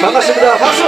반갑습니다. 박수.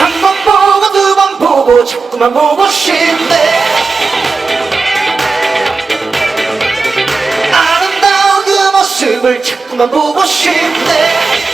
한 번 보고 두 번 보고 자꾸만 보고 싶네 아름다운 그 모습을 자꾸만 보고 싶네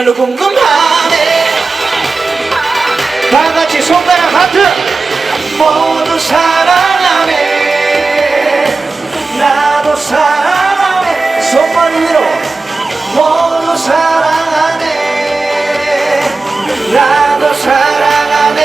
정말로 궁금하네. 다 같이 손가락 하트. 모두 사랑하네. 나도 사랑하네. 손머리 위로. 모두 사랑하네. 나도 사랑하네.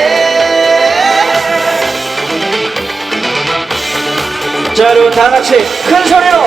자 여러분 다 같이 큰 소리로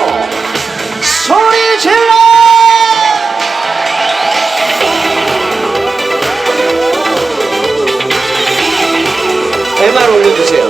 MR 올려주세요.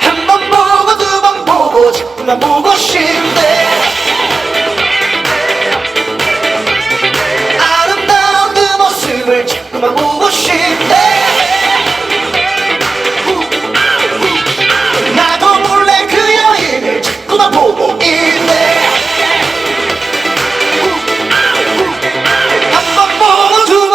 한 번 보고 두 번 보고 자꾸만 보고 싶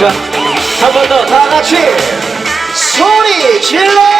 자, 한 번 더 다 같이 소리 질러!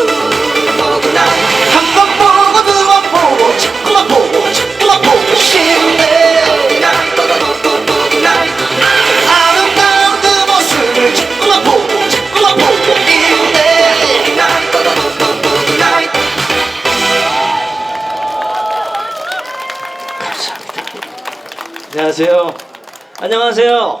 안녕하세요.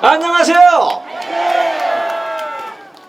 안녕하세요.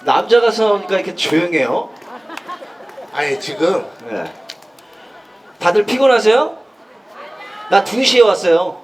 남자 가서 나오니까 이렇게 조용해요. 아니 지금 네. 다들 피곤하세요? 나 2시에 왔어요.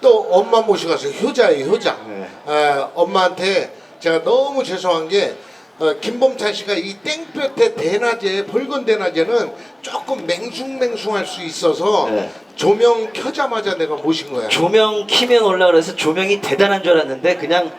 또 엄마 모시고 가서 효자예요 효자 네. 에, 엄마한테 제가 너무 죄송한 게 어, 김범찬 씨가 이 땡볕에 대낮에 붉은 대낮에는 조금 맹숭맹숭할 수 있어서 네. 조명 켜자마자 내가 모신 거야 조명 키면 올라 그래서 조명이 대단한 줄 알았는데 그냥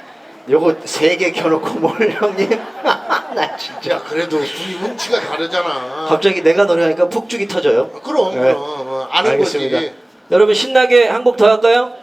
요거 세 개 켜놓고 뭘 형님? 나 진짜. 야 그래도 우리 운치가 다르잖아 갑자기 내가 노래하니까 푹죽이 터져요. 그럼 네. 그럼 어, 아는 알겠습니다. 거지 여러분 신나게 한 곡 더 할까요?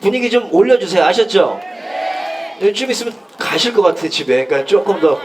분위기 좀 올려주세요. 아셨죠? 네. 좀 있으면 가실 것 같아 집에. 그러니까 조금 더.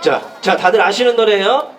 자, 자 다들 아시는 노래예요.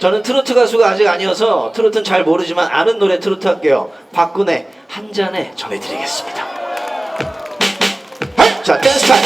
저는 트로트 가수가 아직 아니어서 트로트는 잘 모르지만 아는 노래 트로트 할게요. 박군의 한 잔에 전해드리겠습니다. 자, 댄스 타임.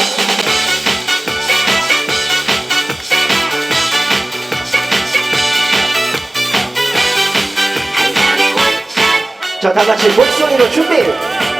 자, 다 같이 목소리로 준비.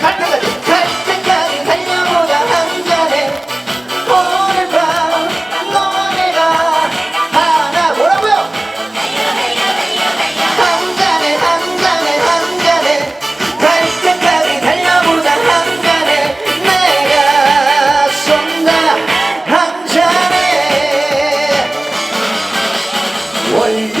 Bye.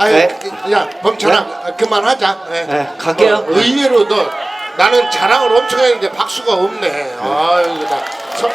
아유, 네. 야 범찬아 그만하자. 예. 네, 갈게요. 어, 의외로 너 나는 자랑을 엄청 했는데 박수가 없네. 아유 나. 서,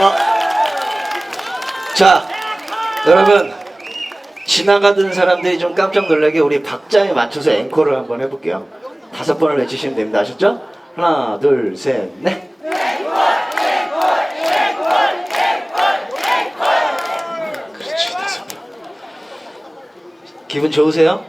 어, 자, 여러분 지나가던 사람들이 좀 깜짝 놀라게 우리 박자에 맞춰서 앵콜을 한번 해볼게요. 다섯 번을 외치시면 됩니다. 아셨죠? 하나, 둘, 셋, 넷. 그렇지, 다섯 번. 기분 좋으세요?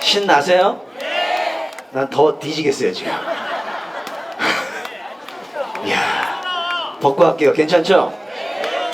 신 나세요? 난 더 뒤지겠어요 지금. 이야, 벗고 할게요. 괜찮죠?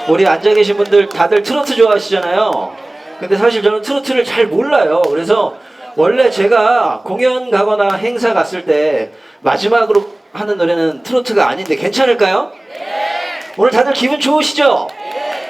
우리 앉아 계신 분들 다들 트로트 좋아하시잖아요. 근데 사실 저는 트로트를 잘 몰라요. 그래서 원래 제가 공연 가거나 행사 갔을 때 마지막으로 하는 노래는 트로트가 아닌데 괜찮을까요? 오늘 다들 기분 좋으시죠?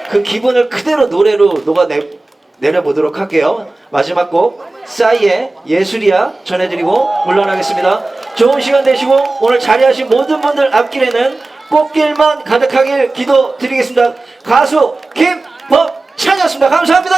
그 기분을 그대로 노래로 녹아내 내려보도록 할게요. 마지막 곡 싸이의 예술이야 전해드리고 물러나겠습니다. 좋은 시간 되시고 오늘 자리하신 모든 분들 앞길에는 꽃길만 가득하길 기도드리겠습니다. 가수 김범찬이었습니다. 감사합니다.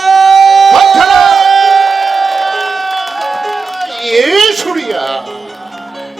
범찬아 예술이야.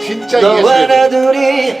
진짜 너와 예술이야. 나 둘이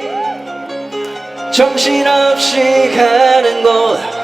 정신없이 가는 곳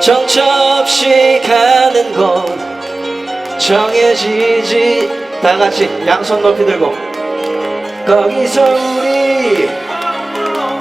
정처 없이 가는 곳. 정해지지. 다 같이 양손 높이 들고. 거기서 우리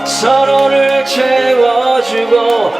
서로를 채워주고.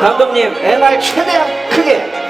감독님 MR 최대한 크게.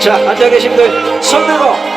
자 앉아 계신 분들 손 들고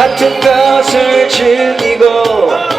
같은 것을 즐기고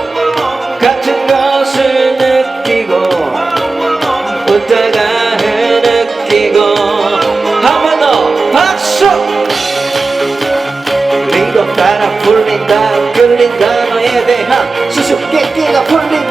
대한 수수께끼가 풀린다 한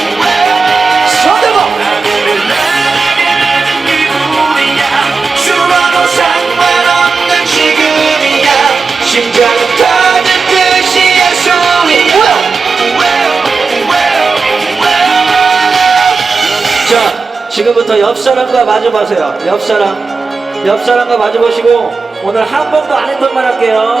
지금부터 옆 사람과 마주 보세요. 옆 사람, 옆 사람과 마주 보시고 오늘 한 번도 안 했던 말 할게요.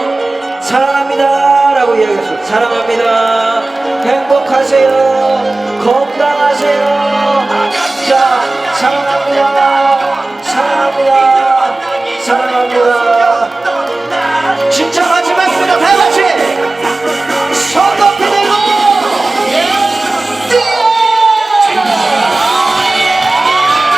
사랑합니다 라고 이야기했어요. 사랑합니다. 행복하세요. 건강하세요.